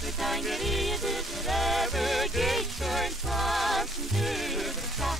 Marketangeriet ist Rebbe, geht schön tanzen über Tag.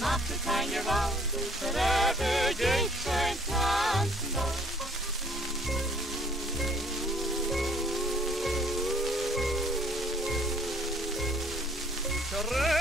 Macht es kein Gewalt, Rebbe, geht schön tanzen Rebbe mit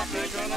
Do not make a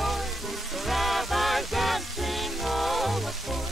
the rabbi's dancing over for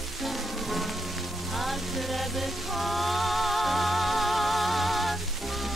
Until every time,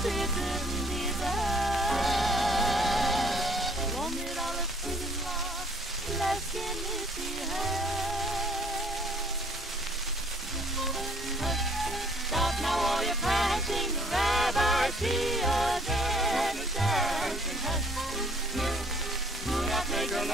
sitter me there. Kommer alla fylla, läsken ut i Stop now all your passing, Rabbi, see again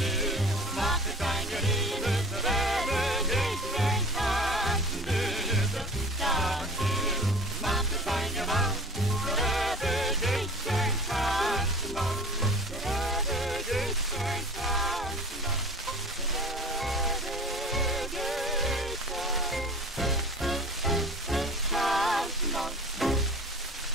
Mach